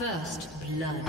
First blood.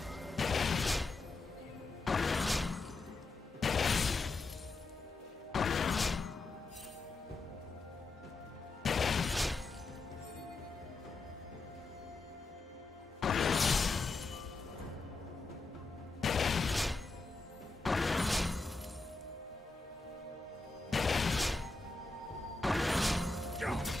Red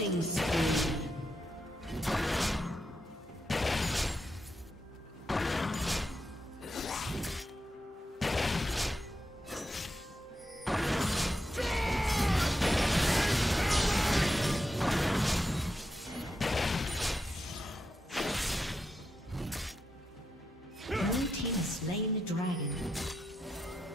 Killing spree.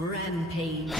Rampage.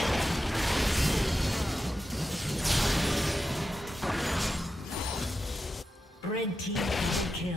Red team kill.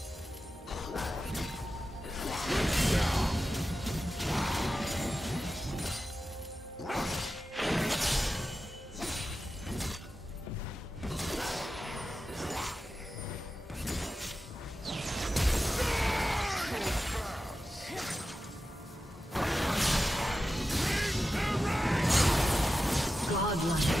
Blood.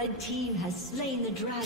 Red team has slain the dragon. I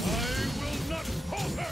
will not falter!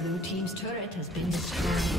Blue team's turret has been destroyed.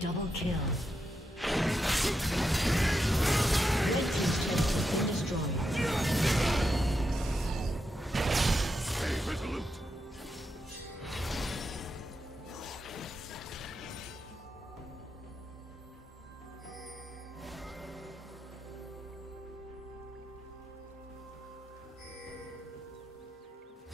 Double kill.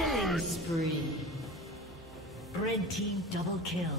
Killing spree. Red team double kill.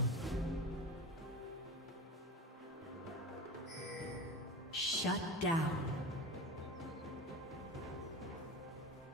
Shut down.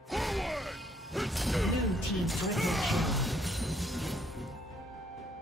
Forward! Blue team triple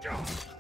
kill.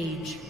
Been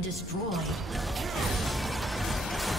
Destroyed.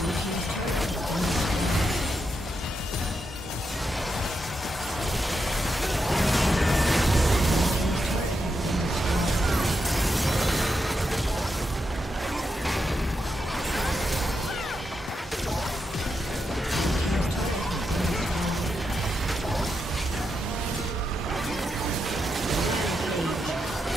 Team's turret